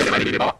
Thank you.